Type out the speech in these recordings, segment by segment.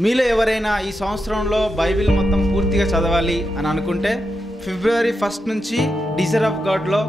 మీలో ఎవరైనా ఈ సంవత్సరంలో బైబిల్ మొత్తం పూర్తిగా చదవాలి అని అనుకుంటే ఫిబ్రవరి ఫస్ట్ నుంచి డిజర్ ఆఫ్ గాడ్లో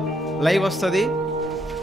లైవ్ వస్తుంది.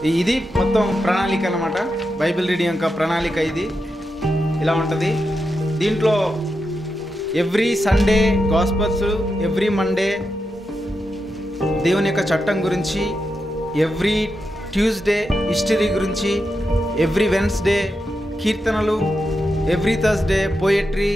ఇది మొత్తం ప్రణాళిక అనమాట బైబిల్ రీడింగ్ యొక్క ప్రణాళిక ఇది. ఇలా ఉంటుంది. దీంట్లో every Sunday gospels every Monday దేవుని యొక్క చట్టం గురించి ఎవ్రీ ట్యూస్డే హిస్టరీ గురించి ఎవ్రీ వెన్స్డే కీర్తనలు every Thursday poetry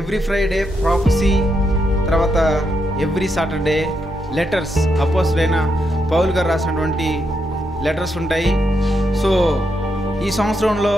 every Friday prophecy తర్వాత ఎవ్రీ సాటర్డే లెటర్స్ అపోజ్డైన పౌల్ గారు రాసినటువంటి లెటర్స్ ఉంటాయి. సో ఈ సంవత్సరంలో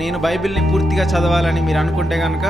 నేను బైబిల్ని పూర్తిగా చదవాలని మీరు అనుకుంటే కనుక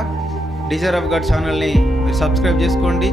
డిజైర్ ఆఫ్ గాడ్ ఛానల్ని మీరు సబ్స్క్రైబ్ చేసుకోండి.